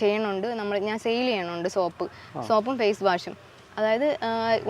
ചെയ്യണുണ്ട് നമ്മൾ ഞാൻ സെയിൽ ചെയ്യണുണ്ട് സോപ്പ്. സോപ്പും ഫേസ് വാഷും അതായത്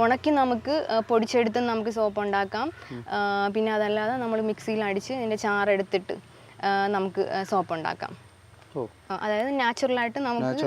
ഉണക്കി നമുക്ക് പൊടിച്ചെടുത്ത് നമുക്ക് സോപ്പ് ഉണ്ടാക്കാം. പിന്നെ അതല്ലാതെ നമ്മൾ മിക്സിയിൽ അടിച്ച് ഇതിന്റെ ചാറെടുത്തിട്ട് നമുക്ക് സോപ്പ് ഉണ്ടാക്കാം. അതായത് നാച്ചുറലായിട്ട് നമുക്ക്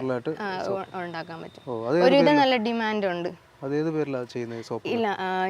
ഉണ്ടാക്കാൻ പറ്റും. ഒരുവിധം നല്ല ഡിമാൻഡ് ഉണ്ട്. അതേത് പേരിലാണ് ചെയ്യുന്നത് സോപ്പ് ഇല്ല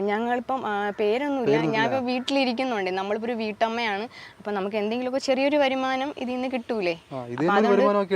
ഞങ്ങളിപ്പം പേരൊന്നുമില്ല. ഞാനിപ്പോൾ വീട്ടിലിരിക്കുന്നുണ്ട്. നമ്മളിപ്പോൾ ഒരു വീട്ടമ്മയാണ്. അപ്പം നമുക്ക് എന്തെങ്കിലുമൊക്കെ ചെറിയൊരു വരുമാനം ഇതിൽ നിന്ന് കിട്ടൂലേ? വരുമാനമൊക്കെ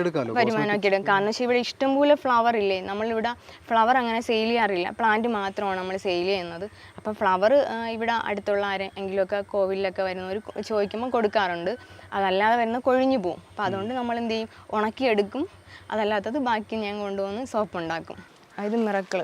ഇടും കാരണം വെച്ചാൽ ഇവിടെ ഇഷ്ടംപോലെ ഫ്ലവർ ഇല്ലേ? നമ്മളിവിടെ ഫ്ലവർ അങ്ങനെ സെയിൽ ചെയ്യാറില്ല. പ്ലാന്റ് മാത്രമാണ് നമ്മൾ സെയിൽ ചെയ്യുന്നത്. അപ്പം ഫ്ലവർ ഇവിടെ അടുത്തുള്ള ആരെങ്കിലുമൊക്കെ കോവിലൊക്കെ വരുന്നവർ ചോദിക്കുമ്പോൾ കൊടുക്കാറുണ്ട്. അതല്ലാതെ വരുന്ന കൊഴിഞ്ഞു പോവും. അപ്പോൾ അതുകൊണ്ട് നമ്മൾ എന്ത് ചെയ്യും? ഉണക്കിയെടുക്കും. അതല്ലാത്തത് ബാക്കി ഞാൻ കൊണ്ടുവന്ന് സോപ്പ് ഉണ്ടാക്കും. അതായത് മിറക്കിൾ.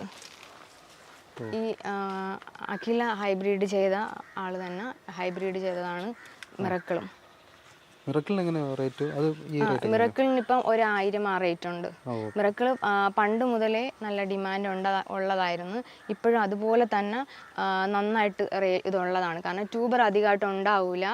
ഈ അഖില ഹൈബ്രിഡ് ചെയ്ത ആൾ തന്നെ ഹൈബ്രിഡ് ചെയ്തതാണ് മിറക്കിളും. മിറക്കിളിന് ഇപ്പം ഒരായിരം ആ റേറ്റ് ഉണ്ട് മിറക്കിൾ പണ്ട് മുതലേ നല്ല ഡിമാൻഡ് ഉണ്ട ഉള്ളതായിരുന്നു. ഇപ്പോഴും അതുപോലെ തന്നെ നന്നായിട്ട് റേ ഇതുള്ളതാണ്. കാരണം ട്യൂബർ അധികമായിട്ട് ഉണ്ടാവില്ല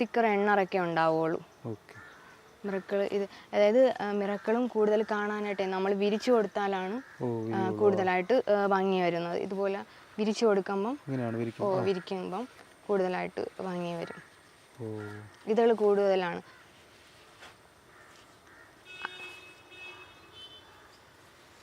തിക്കർ എണ്ണറൊക്കെ ഉണ്ടാവുള്ളൂ. മിറക്കിൾ ഇത് അതായത് മിറക്കളും കൂടുതൽ കാണാനായിട്ട് നമ്മൾ വിരിച്ചു കൊടുത്താലാണ് കൂടുതലായിട്ട് ഭംഗി വരുന്നത്. ഇതുപോലെ വിരിച്ചു കൊടുക്കുമ്പം ഓ വിരിക്കും വിരിക്കുമ്പം കൂടുതലായിട്ട് ഭംഗി വരും. ഇതൾ കൂടുതലാണ്.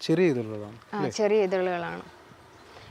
ചെറിയ ഇതളുകളാണ് ചെറിയ ഇതളുകളാണ്.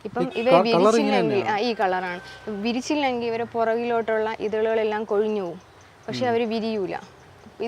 ഇപ്പം ഇവ വിരിച്ചില്ലെങ്കിൽ ഈ കളറാണ്. വിരിച്ചില്ലെങ്കിൽ ഇവരെ പുറകിലോട്ടുള്ള ഇതളുകളെല്ലാം കൊഴിഞ്ഞു പോകും പക്ഷെ അവർ വിരിയൂല.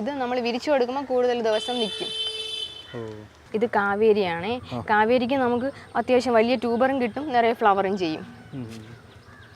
ഇത് നമ്മൾ വിരിച്ചു കൊടുക്കുമ്പോൾ കൂടുതൽ ദിവസം നിൽക്കും ഇത് കാവേരിയാണ്. കാവേരിക്ക് നമുക്ക് അത്യാവശ്യം വലിയ ട്യൂബറും കിട്ടും നിറയെ ഫ്ലവറും ചെയ്യും.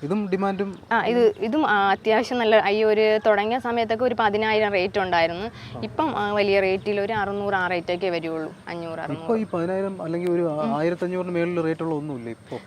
ഇതും ഡിമാൻഡും ആ ഇത് ഇതും അത്യാവശ്യം നല്ല ഈ ഒരു തുടങ്ങിയ സമയത്തൊക്കെ ഒരു പതിനായിരം റേറ്റ് ഉണ്ടായിരുന്നു. ഇപ്പം വലിയ റേറ്റിൽ ഒരു അറുന്നൂറ് ആ റേറ്റൊക്കെ വരുള്ളൂ. അഞ്ഞൂറ് അറുന്നൂറ്. ഈ പതിനായിരം അല്ലെങ്കിൽ ഒരു ആയിരത്തി അഞ്ഞൂറിന് മേളിൽ റേറ്റുള്ള ഒന്നുമില്ല ഇപ്പോൾ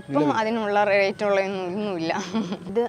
ഇപ്പം അതിനുള്ള റേറ്റുള്ള ഒന്നുമില്ല. ഇത്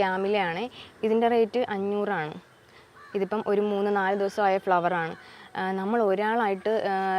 ക്യാമിലയാണ്. ഇതിന്റെ റേറ്റ് അഞ്ഞൂറാണ്. ഇതിപ്പം ഒരു മൂന്ന് നാല് ദിവസമായ ഫ്ലവറാണ് നമ്മൾ ഒരാളായിട്ട്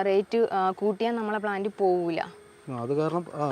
റേറ്റ് കൂട്ടിയാൽ നമ്മളെ പ്ലാന്റ് പോവില്ല അത് കാരണം ആ,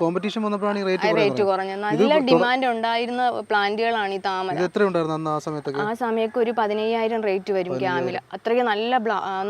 കോമ്പറ്റീഷൻ വന്നപ്പോഴാണ് റേറ്റ് റേറ്റ് കുറഞ്ഞ നല്ല ഡിമാൻഡ് ഉണ്ടായിരുന്ന പ്ലാന്റുകളാണ് ഈ താമര. എത്ര ഉണ്ടായിരുന്നു ആ സമയത്തൊക്കെ? ആ സമയത്ത് ഒരു പതിനയ്യായിരം റേറ്റ് വരും ഗ്യാമിൽ അത്രയ്ക്ക് നല്ല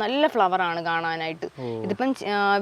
നല്ല ഫ്ലവർ ആണ് കാണാനായിട്ട്. ഇതിപ്പം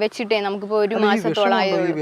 വെച്ചിട്ടേ നമുക്കിപ്പോ ഒരു? ഈ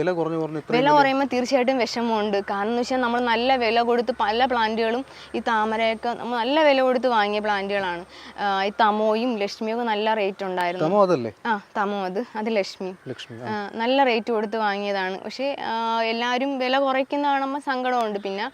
വില കുറയുമ്പോൾ തീർച്ചയായിട്ടും വിഷമമുണ്ട്. കാരണം എന്ന് വെച്ചാൽ നമ്മൾ നല്ല വില കൊടുത്ത് പല പ്ലാന്റുകളും ഈ താമരയൊക്കെ നമ്മൾ നല്ല വില കൊടുത്ത് വാങ്ങിയ പ്ലാന്റുകളാണ് ഈ തമോയും ലക്ഷ്മിയൊക്കെ നല്ല റേറ്റ് ഉണ്ടായിരുന്നു. ആ തമോ അത്. അത് ലക്ഷ്മി. ലക്ഷ്മി നല്ല റേറ്റ് കൊടുത്ത് വാങ്ങിയതാണ്. പക്ഷേ എല്ലാവരും വില കുറയ്ക്കുന്ന കാണുമ്പോൾ സങ്കടമുണ്ട്. പിന്നെ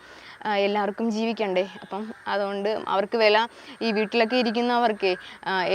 എല്ലാവർക്കും ജീവിക്കണ്ടേ. അപ്പം അതുകൊണ്ട് അവർക്ക് വില ഈ വീട്ടിലൊക്കെ ഇരിക്കുന്നവർക്ക്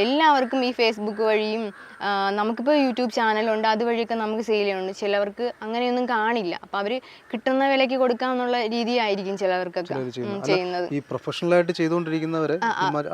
എല്ലാവർക്കും ഈ ഫേസ്ബുക്ക് വഴിയും നമുക്കിപ്പോൾ യൂട്യൂബ് ചാനലുണ്ട് അതുവഴിയൊക്കെ നമുക്ക് സെയിൽ ചെയ്യുന്നുണ്ട്. ചിലവർക്ക് അങ്ങനെയൊന്നും കാണില്ല. അപ്പം അവർ കിട്ടുന്ന വിലയ്ക്ക് കൊടുക്കാന്നുള്ള രീതിയായിരിക്കും ചിലവർക്കൊക്കെ ചെയ്യുന്നത്. ഈ പ്രൊഫഷണൽ ആയിട്ട് ചെയ്തുകൊണ്ടിരിക്കുന്നവര്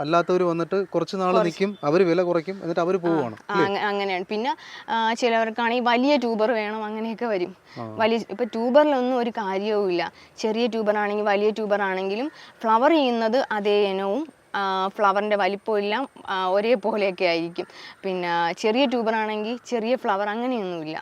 അല്ലാത്തവർ വന്നിട്ട് കുറച്ച് നാൾ നിൽക്കും അവർ വില കുറയ്ക്കും എന്നിട്ട് അവർ പോവുകയാണ് അങ്ങനെയാണ്. പിന്നെ ചിലവർക്കാണെങ്കിൽ വലിയ ട്യൂബർ വേണം അങ്ങനെയൊക്കെ വരും. വലിയ ഇപ്പൊ ട്യൂബറിലൊന്നും ഒരു കാര്യവുമില്ല. ചെറിയ ട്യൂബർ ആണെങ്കിൽ വലിയ ട്യൂബർ ആണെങ്കിലും ഫ്ലവർ ചെയ്യുന്നത് അതേ ഇനവും ഫ്ലവറിന്റെ വലിപ്പമെല്ലാം എല്ലാം ഒരേപോലെയൊക്കെ ആയിരിക്കും. പിന്നെ ചെറിയ ട്യൂബർ ആണെങ്കിൽ ചെറിയ ഫ്ലവർ അങ്ങനെയൊന്നുമില്ല.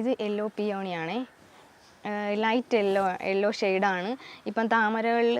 ഇത് യെല്ലോ പിയോണിയാണേ. ലൈറ്റ് യെല്ലോ യെല്ലോ ഷെയ്ഡാണ്. ഇപ്പം താമരകളിൽ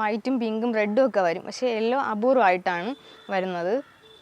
വൈറ്റും പിങ്കും റെഡും ഒക്കെ വരും. പക്ഷേ യെല്ലോ അപൂർവമായിട്ടാണ് വരുന്നത്.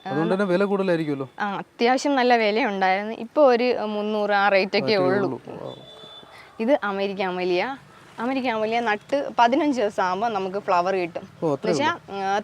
അതുകൊണ്ട് തന്നെ വില കൂടുതലായിരിക്കുമല്ലോ. ആ അത്യാവശ്യം നല്ല വിലയുണ്ടായിരുന്നു. ഇപ്പോൾ ഒരു മുന്നൂറ് ആ റേറ്റ് ഒക്കെ ഉള്ളൂ. ഇത് അമേരിക്ക അമലിയ. അമേരിക്ക വലിയ നട്ട് പതിനഞ്ച് ദിവസം ആകുമ്പോൾ നമുക്ക് ഫ്ലവർ കിട്ടും. എന്ന് വെച്ചാൽ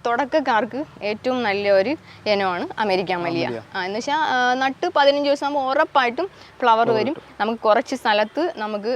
തുടക്കക്കാർക്ക് ഏറ്റവും നല്ല ഒരു ഇനമാണ് അമേരിക്ക. വലിയ. എന്ന് വെച്ചാൽ നട്ട് പതിനഞ്ച് ദിവസം ആകുമ്പോൾ ഉറപ്പായിട്ടും ഫ്ലവർ വരും. നമുക്ക് കുറച്ച് സ്ഥലത്ത് നമുക്ക്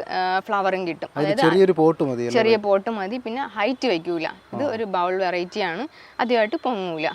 ഫ്ലവറും കിട്ടും. അതായത് ചെറിയൊരു പോട്ട് മതി ചെറിയ പോട്ട് മതി. പിന്നെ ഹൈറ്റ് വയ്ക്കൂല. ഇത് ഒരു ബൗൾ വെറൈറ്റിയാണ് അധികമായിട്ട് പൊങ്ങൂല.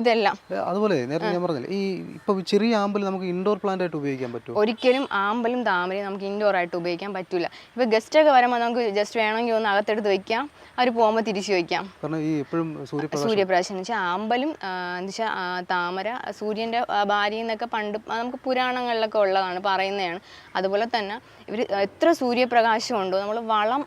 ഇതെല്ലാം. അതുപോലെ നേരത്തെ ഞാൻ പറഞ്ഞില്ലേ ഈ ഇപ്പൊ ചെറിയ ആമ്പൽ നമുക്ക് ഇൻഡോർ പ്ലാന്റ് ആയിട്ട് ഉപയോഗിക്കാൻ പറ്റും ഒരിക്കലും ആമ്പലും താമരയും നമുക്ക് ഇൻഡോർ ആയിട്ട് ഉപയോഗിക്കാൻ പറ്റില്ല ഇപ്പൊ ഗസ്റ്റ് ഒക്കെ വരുമ്പോൾ നമുക്ക് ജസ്റ്റ് വേണമെങ്കിൽ ഒന്ന് അകത്തെടുത്ത് വെക്കാം അവർ പോകുമ്പോൾ തിരിച്ചു വെക്കാം. കാരണം ഈ എപ്പോഴും സൂര്യപ്രകാശം എന്ന് വെച്ചാൽ ആമ്പലും എന്താ വെച്ചാൽ താമര സൂര്യന്റെ ഭാര്യ എന്നൊക്കെ പണ്ട് നമുക്ക് പുരാണങ്ങളിലൊക്കെ ഉള്ളതാണ് പറയുന്നതാണ്. അതുപോലെ തന്നെ ഇവർ എത്ര സൂര്യപ്രകാശം ഉണ്ടോ നമ്മൾ വളം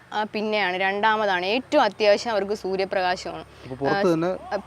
പിന്നെയാണ് രണ്ടാമതാണ്. ഏറ്റവും അത്യാവശ്യം അവർക്ക് സൂര്യപ്രകാശമാണ്.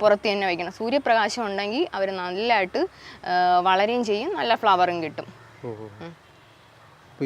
പുറത്ത് തന്നെ വയ്ക്കണം. സൂര്യപ്രകാശം ഉണ്ടെങ്കിൽ അവർ നല്ലതായിട്ട് വളരുകയും ചെയ്യും. നല്ല ഫ്ലവറും കിട്ടും.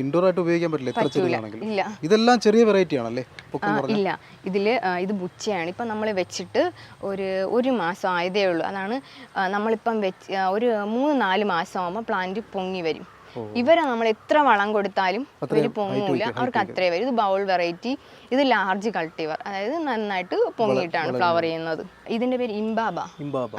ഇൻഡോർ ആയിട്ട് ഉപയോഗിക്കാൻ പറ്റില്ല? എത്ര ഇതെല്ലാം ചെറിയ വെറൈറ്റി ആണല്ലേ? ഇല്ല. ഇതിൽ ഇത് ബുച്ചയാണ്. ഇപ്പം നമ്മൾ വെച്ചിട്ട് ഒരു ഒരു മാസം ആയതേ ഉള്ളൂ. അതാണ് നമ്മളിപ്പം വെച്ച് ഒരു മൂന്ന് നാല് മാസം ആകുമ്പോൾ പ്ലാന്റ് പൊങ്ങി വരും. ഇവരെ നമ്മൾ എത്ര വളം കൊടുത്താലും ഇവർ പൊങ്ങൂല. അവർക്ക് അത്രേ വരും. ഇത് ബൗൾ വെറൈറ്റി. ഇത് ലാർജ് കൾട്ടിവർ. അതായത് നന്നായിട്ട് പൊങ്ങിയിട്ടാണ് ഫ്ലവർ ചെയ്യുന്നത്. ഇതിന്റെ പേര് ഇംബാബ.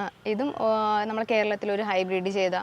ആ, ഇതും നമ്മളെ നമ്മുടെ കേരളത്തിൽ ഒരു ഹൈബ്രിഡ് ചെയ്ത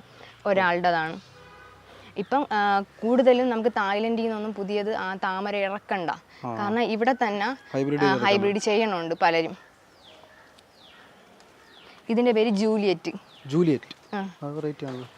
ഒരാളുടേതാണ്. ഇപ്പം കൂടുതലും നമുക്ക് തായ്ലൻഡിൽ നിന്നൊന്നും പുതിയത് ആ താമര ഇറക്കണ്ട. കാരണം ഇവിടെ തന്നെ ഹൈബ്രിഡ് ഹൈബ്രിഡ് ചെയ്യണുണ്ട് പലരും. ഇതിന്റെ പേര് ജൂലിയറ്റ്. ജൂലിയറ്റ് ആ. അത് വെറൈറ്റി ആണല്ലോ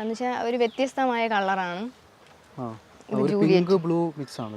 എന്ന് വെച്ചാൽ ഒരു വ്യത്യസ്തമായ കളറാണ്. ഒരു പിങ്ക് ബ്ലൂ മിക്സ് ആണ്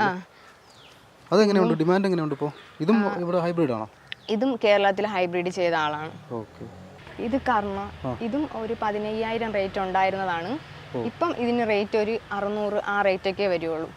അതെങ്ങനെയുണ്ട്? ഡിമാൻഡ് എങ്ങനെയുണ്ട് ഇപ്പോൾ ഇതും ഇവിടെ ഹൈബ്രിഡ് ആണോ? ഇതും കേരളത്തിൽ ഹൈബ്രിഡ് ചെയ്ത ആളാണ്. ഓക്കെ. ഇത് കർമ്മ. ഇതും ഒരു പതിനയ്യായിരം റേറ്റ് ഉണ്ടായിരുന്നതാണ്. ഇപ്പം ഇതിന് റേറ്റ് ഒരു അറുന്നൂറ് ആ റേറ്റ് ഒക്കെ വരുള്ളൂ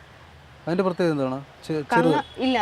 അതിന്റെ പ്രത്യേകത എന്താണ്? ഇല്ല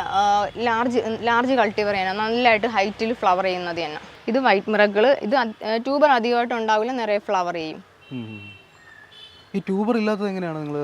ലാർജ് ലാർജ് കൾട്ടിവർ ചെയ്യാൻ നല്ലതായിട്ട് ഹൈറ്റിൽ ഫ്ലവർ ചെയ്യുന്നത് തന്നെ. ഇത് വൈറ്റ് മിറകൾ ഇത് ട്യൂബർ അധികമായിട്ട് ഉണ്ടാവില്ല നിറയെ ഫ്ലവർ ചെയ്യും. ഈ ട്യൂബർ ഇല്ലാത്തത് എങ്ങനെയാണ് നിങ്ങൾ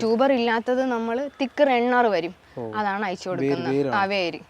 ട്യൂബർ ഇല്ലാത്തത് നമ്മൾ തിക്ക് എണ്ണർ വരും. അതാണ് അയച്ചു കൊടുക്കുന്നത്. ആ വേര്.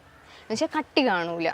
എന്നുവെച്ചാൽ കട്ടി കാണൂല.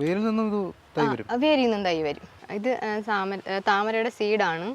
വേരിൽ നിന്നും ഇത് തൈ വരും? വേരിൽ നിന്നും തൈ വരും. ഇത് താമരയുടെ സീഡാണ്.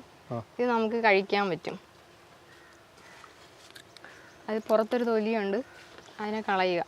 ഇത് നമുക്ക് കഴിക്കാൻ പറ്റും. അത് പുറത്തൊരു തൊലിയുണ്ട്. അതിനെ കളയുക.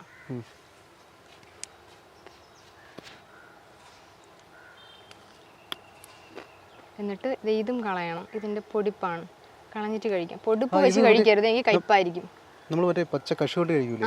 എന്നിട്ട് ഇതും കളയണം. ഇതിന്റെ പൊടിപ്പാണ്. കളഞ്ഞിട്ട് കഴിക്കാം. പൊടിപ്പ് വെച്ച് കഴിക്കരുത്. എങ്കിൽ കയ്പായിരിക്കും നമ്മൾ മറ്റേ പച്ച കശുവണ്ടി കഴിക്കൂലേ?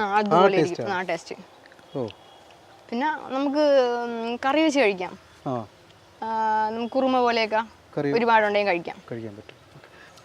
ആ ടേസ്റ്റ് ഓ. പിന്നെ നമുക്ക് കറി വെച്ച് കഴിക്കാം. നമുക്ക് കുറുമ പോലെയൊക്കെ ഒരുപാടുണ്ടെങ്കിൽ കഴിക്കാം. കഴിക്കാൻ പറ്റും.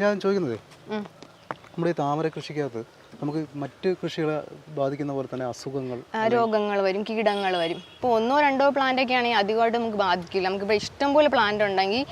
ഞാൻ ചോദിക്കുന്നതേ. നമ്മുടെ ഈ താമര കൃഷിക്കകത്ത് നമുക്ക് മറ്റ് കൃഷികളെ ബാധിക്കുന്ന പോലെ തന്നെ അസുഖങ്ങൾ രോഗങ്ങൾ വരും കീടങ്ങൾ വരും. ഇപ്പോൾ ഒന്നോ രണ്ടോ പ്ലാന്റ് ഒക്കെ ആണെങ്കിൽ അധികമായിട്ട് നമുക്ക് ബാധിക്കില്ല. നമുക്കിപ്പോൾ ഇഷ്ടംപോലെ പ്ലാന്റ് ഉണ്ടെങ്കിൽ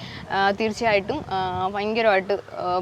തീർച്ചയായിട്ടും ഭയങ്കരമായിട്ട്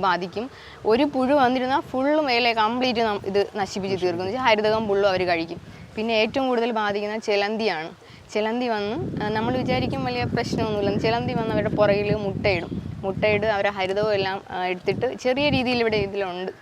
ബാധിക്കും. ഒരു പുഴു വന്നിരുന്നാൽ ഫുള്ള് മേലെ കംപ്ലീറ്റ് ഇത് നശിപ്പിച്ച് തീർക്കും. എന്ന് വെച്ചാൽ ഹരിതകം പുള്ളും അവർ കഴിക്കും. പിന്നെ ഏറ്റവും കൂടുതൽ ബാധിക്കുന്ന ചിലന്തിയാണ്. ചിലന്തി വന്ന് നമ്മൾ വിചാരിക്കും വലിയ പ്രശ്നമൊന്നുമില്ല. ചിലന്തി വന്ന് അവരുടെ പുറകിൽ മുട്ടയിടും. മുട്ടയിട്ട് അവരെ ഹരിതവും എല്ലാം എടുത്തിട്ട് ചെറിയ രീതിയിൽ ഇവിടെ ഇതിലുണ്ട്.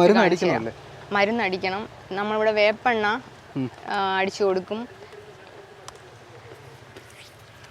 മരുന്ന് അടിക്കണമല്ലേ? മരുന്ന് അടിക്കണം നമ്മളിവിടെ വേപ്പെണ്ണ അടിച്ചു കൊടുക്കും.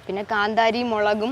പിന്നെ കാന്താരി മുളകും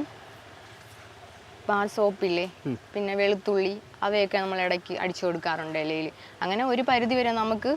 പാൽ സോപ്പില്ലേ? പിന്നെ വെളുത്തുള്ളി അവയൊക്കെ നമ്മൾ ഇടയ്ക്ക് അടിച്ചു കൊടുക്കാറുണ്ട് ഇലയിൽ. അങ്ങനെ ഒരു പരിധി വരെ നമുക്ക്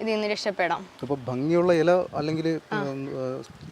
ഇതിൽ നിന്ന് രക്ഷപ്പെടാം. അപ്പോൾ ഭംഗിയുള്ള ഇല അല്ലെങ്കിൽ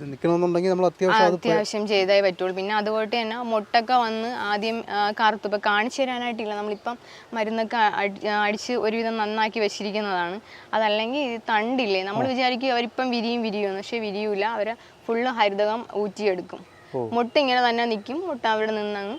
നിൽക്കണമെന്നുണ്ടെങ്കിൽ നമ്മൾ അത്യാവശ്യം അത്യാവശ്യം ചെയ്തേ പറ്റുള്ളൂ. പിന്നെ അതുപോലെ തന്നെ മുട്ടൊക്കെ വന്ന് ആദ്യം ഇപ്പം കാണിച്ചു തരാനായിട്ടില്ല. നമ്മളിപ്പം മരുന്നൊക്കെ അടി- അടിച്ച് ഒരുവിധം നന്നാക്കി വെച്ചിരിക്കുന്നതാണ്. അതല്ലെങ്കിൽ ഇത് തണ്ടില്ലേ? നമ്മൾ വിചാരിക്കും അവരിപ്പം വിരിയും വിരിയുമെന്ന്. പക്ഷെ വിരിയൂല. അവരെ ഫുള്ള് ഹരിതകം ഊറ്റിയെടുക്കും. മുട്ട ഇങ്ങനെ തന്നെ നിൽക്കും മുട്ട അവിടെ നിന്നങ്ങ്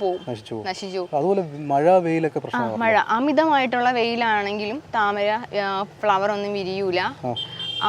പോവും. നശിച്ചു. അതുപോലെ മഴ വെയിലൊക്കെ മഴ. അമിതമായിട്ടുള്ള വെയിലാണെങ്കിലും താമര ഫ്ലവർ ഒന്നും വിരിയൂല.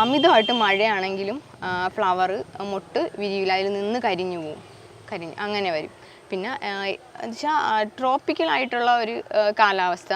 അമിതമായിട്ട് മഴയാണെങ്കിലും ഫ്ലവർ മൊട്ട് വിരിയൂല. അതിൽ നിന്ന് കരിഞ്ഞു പോവും. കരിഞ്ഞ് അങ്ങനെ വരും. പിന്നെ വെച്ചാൽ ട്രോപ്പിക്കൽ ആയിട്ടുള്ള ഒരു കാലാവസ്ഥ.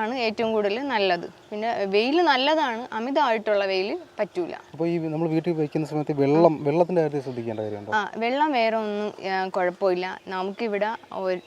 ആണ് ഏറ്റവും കൂടുതൽ നല്ലത്. പിന്നെ വെയിൽ നല്ലതാണ് അമിതമായിട്ടുള്ള വെയിൽ പറ്റൂല. അപ്പോൾ ഈ നമ്മൾ വീട്ടിൽ വയ്ക്കുന്ന സമയത്ത് വെള്ളം വെള്ളത്തിന്റെ കാര്യത്തിൽ ശ്രദ്ധിക്കേണ്ട കാര്യമുണ്ടോ? ആ വെള്ളം വേറെ ഒന്നും കുഴപ്പമില്ല. നമുക്കിവിടെ ഇവിടെ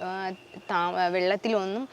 വെള്ളത്തിൽ ഒന്നും വെള്ളത്തിലൊന്നും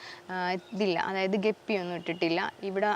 ഇതില്ല. അതായത് ഗപ്പിയൊന്നും ഇട്ടിട്ടില്ല. ഇവിടെ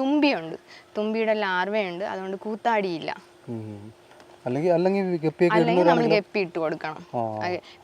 തുമ്പി ഉണ്ട് തുമ്പിയുടെ തുമ്പിയുണ്ട്. തുമ്പിയുടെ ലാർവയുണ്ട്. അതുകൊണ്ട് കൂത്താടിയില്ല. അല്ലെങ്കിൽ അല്ലെങ്കിൽ അല്ലെങ്കിൽ നമ്മൾ ഗപ്പി ഇട്ട് കൊടുക്കണം.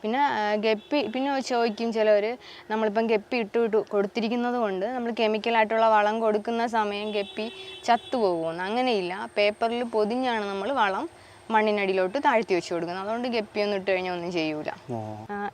പിന്നെ ഗപ്പി പിന്നെ ചോദിക്കും ചിലവർ നമ്മളിപ്പം ഗപ്പി ഇട്ട് ഇട്ട് കൊടുത്തിരിക്കുന്നത് കൊണ്ട് നമ്മൾ കെമിക്കലായിട്ടുള്ള വളം കൊടുക്കുന്ന സമയം ഗപ്പി ചത്തുപോകുമെന്ന് അങ്ങനെയില്ല. പേപ്പറിൽ പൊതിഞ്ഞാണ് നമ്മൾ വളം മണ്ണിനടിയിലോട്ട് താഴ്ത്തി വെച്ച് കൊടുക്കുന്നത്. അതുകൊണ്ട് ഗപ്പിയൊന്നും ഇട്ട് കഴിഞ്ഞാൽ ഒന്നും ചെയ്യൂല.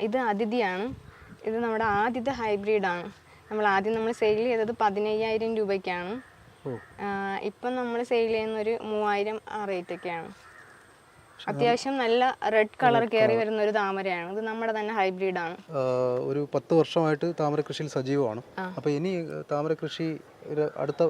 ഇത് അതിഥിയാണ്. ഇത് നമ്മുടെ ആദ്യത്തെ ഹൈബ്രിഡാണ് നമ്മൾ ആദ്യം നമ്മൾ സെയിൽ ചെയ്തത് പതിനയ്യായിരം രൂപയ്ക്കാണ്. ഇപ്പം നമ്മൾ സെയിൽ ചെയ്യുന്ന ഒരു മൂവായിരം ആ റേറ്റൊക്കെയാണ് അത്യാവശ്യം നല്ല റെഡ് കളർ കയറി വരുന്ന ഒരു താമരയാണ്. ഇത് നമ്മുടെ തന്നെ ഹൈബ്രിഡ് ആണ്. ഒരു പത്ത് വർഷമായിട്ട് താമര കൃഷിയിൽ സജീവമാണ് അപ്പൊ ഇനി താമര കൃഷി ഒരു അടുത്ത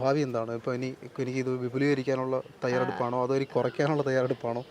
ഭാവി എന്താണ്? ഇപ്പൊ ഇനി എനിക്ക് ഇത് വിപുലീകരിക്കാനുള്ള തയ്യാറെടുപ്പാണോ? അതോ ഇനി കുറയ്ക്കാനുള്ള തയ്യാറെടുപ്പാണോ?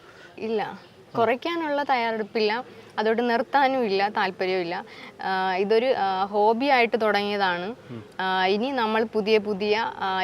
ഇല്ല. കുറയ്ക്കാനുള്ള തയ്യാറെടുപ്പില്ല. അതോട് നിർത്താനും ഇല്ല താല്പര്യമില്ല ഇതൊരു ഹോബി ആയിട്ട് തുടങ്ങിയതാണ്. ഇനി നമ്മൾ പുതിയ പുതിയ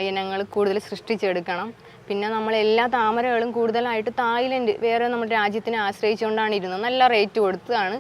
ഇനങ്ങൾ കൂടുതൽ സൃഷ്ടിച്ചെടുക്കണം. പിന്നെ നമ്മൾ എല്ലാ താമരകളും കൂടുതലായിട്ട് തായ്ലൻഡ് വേറെ നമ്മുടെ രാജ്യത്തിനെ ആശ്രയിച്ചുകൊണ്ടാണ് ഇരുന്നത് നല്ല റേറ്റ് കൊടുത്താണ്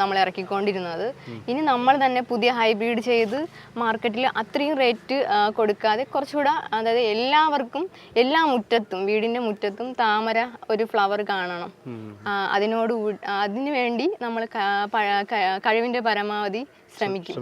നമ്മൾ ഇറക്കിക്കൊണ്ടിരുന്നത്. ഇനി നമ്മൾ തന്നെ പുതിയ ഹൈബ്രിഡ് ചെയ്ത് മാർക്കറ്റിൽ അത്രയും റേറ്റ് കൊടുക്കാതെ കുറച്ചുകൂടെ അതായത് എല്ലാവർക്കും എല്ലാ മുറ്റത്തും വീടിന്റെ മുറ്റത്തും താമര ഒരു ഫ്ലവർ കാണണം. അതിനോട് അതിനു വേണ്ടി നമ്മൾ കഴിവിന്റെ പരമാവധി ശ്രമിക്കും.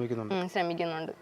ശ്രമിക്കുന്നുണ്ട്.